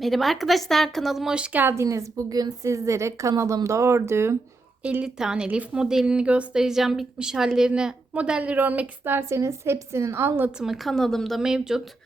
Merhaba arkadaşlar kanalıma hoş geldiniz. Bugün sizlere kanalımda ördüğüm 50 tane lif modelini göstereceğim. Bitmiş hallerini modelleri örmek isterseniz hepsinin anlatımı kanalımda mevcut.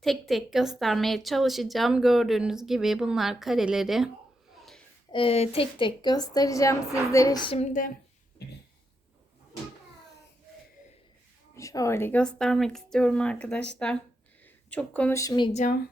Tek tek göstermeye çalışacağım. Gördüğünüz gibi bunlar kareleri. Ee, tek tek göstereceğim sizlere şimdi. Şöyle göstermek istiyorum arkadaşlar. Çok konuşmayacağım.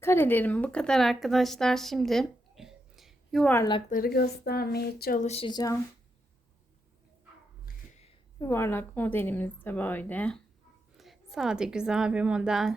Karelerim bu kadar arkadaşlar. Şimdi yuvarlakları göstermeye çalışacağım. Yuvarlak modelimiz de böyle. Sade güzel bir model.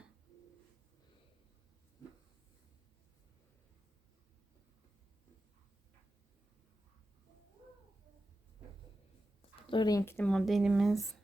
Bu renkli modelimiz.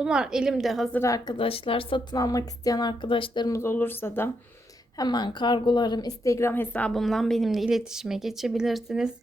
Bunlar elimde hazır arkadaşlar. Satın almak isteyen arkadaşlarımız olursa da hemen kargolarım Instagram hesabımdan benimle iletişime geçebilirsiniz.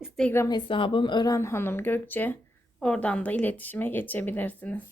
Instagram hesabım Ören Hanım Gökçe. Oradan da iletişime geçebilirsiniz.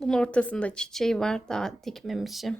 Bunun ortasında çiçeği var. Daha dikmemişim.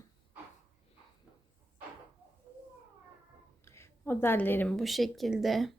Modellerim bu şekilde.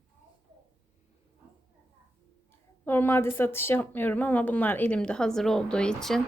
Normalde satış yapmıyorum ama bunlar elimde hazır olduğu için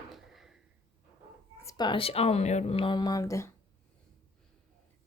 sipariş almıyorum normalde.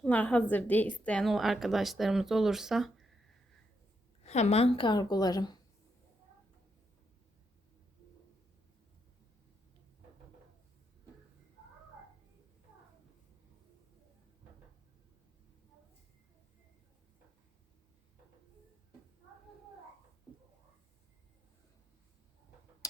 Bunlar hazır diye isteyen o arkadaşlarımız olursa hemen kargolarım.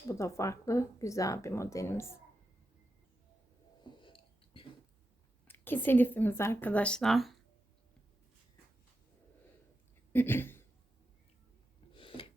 Bu da farklı, güzel bir modelimiz. Kese lifimiz arkadaşlar.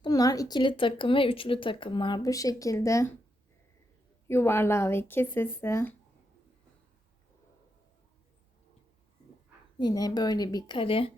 Bunlar ikili takım ve üçlü takımlar. Bu şekilde yuvarlağı ve kesesi. Yine böyle bir kare.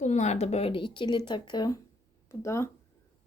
Bunlar da böyle ikili takım. Bu da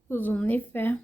uzun life.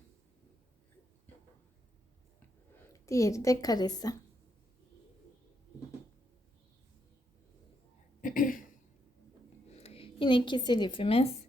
Diğeri de karesi. Yine kesil ipimiz.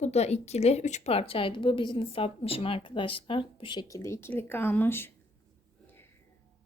Bu da ikili. Üç parçaydı. Bu birini satmışım arkadaşlar. Bu şekilde ikili kalmış.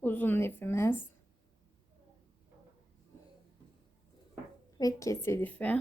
Uzun ipimiz. Ve kesil ipi.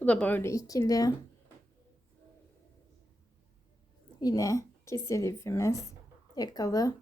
Bu da böyle ikili. Yine kesil ipimiz. Yakalı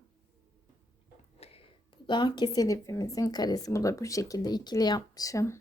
da kesel ipimizin karesi. Bu da bu şekilde ikili yapmışım.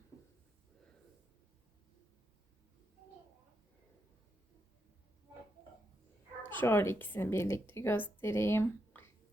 Şöyle ikisini birlikte göstereyim.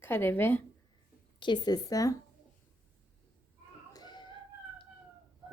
Kare ve kesesi.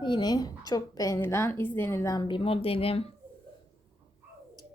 Yine çok beğenilen, izlenilen bir modelim.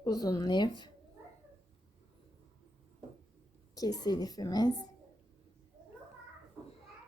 Uzun lif. Kesi lifimiz.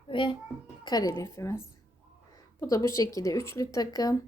Ve kare lifimiz. Bu da bu şekilde üçlü takım.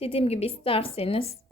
Dediğim gibi isterseniz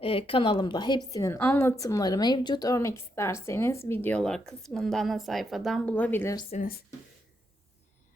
e, kanalımda hepsinin anlatımları mevcut. Örmek isterseniz videolar kısmında ana sayfadan bulabilirsiniz.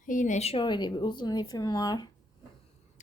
Yine şöyle bir uzun lifim var.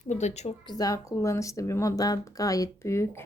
Bu da çok güzel kullanışlı bir model. Gayet büyük.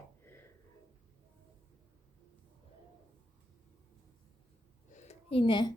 Yine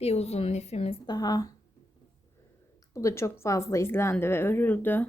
bir uzun lifimiz daha. Bu da çok fazla izlendi ve örüldü.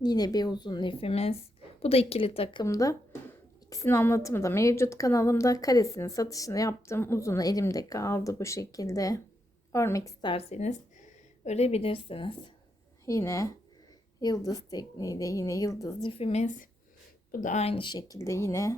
Yine bir uzun lifimiz. Bu da ikili takımda. İkisinin anlatımı da mevcut kanalımda. Karesini satışını yaptım. Uzunu elimde kaldı bu şekilde. Örmek isterseniz örebilirsiniz. Yine yıldız tekniğiyle yine yıldız lifimiz. Bu da aynı şekilde yine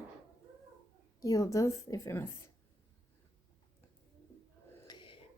yıldız lifimiz.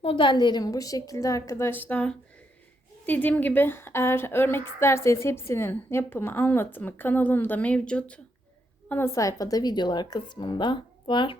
Modellerim bu şekilde arkadaşlar. Dediğim gibi eğer örmek isterseniz hepsinin yapımı anlatımı kanalımda mevcut. Ana sayfada videolar kısmında var.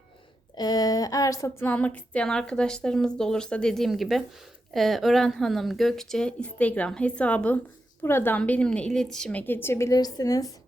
Ee, eğer satın almak isteyen arkadaşlarımız da olursa dediğim gibi e, Ören Hanım Gökçe Instagram hesabım. Buradan benimle iletişime geçebilirsiniz.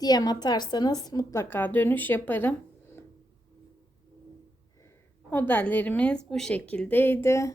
DM atarsanız mutlaka dönüş yaparım. Modellerimiz bu şekildeydi.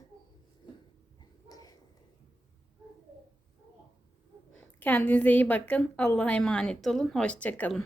Kendinize iyi bakın. Allah'a emanet olun. Hoşçakalın.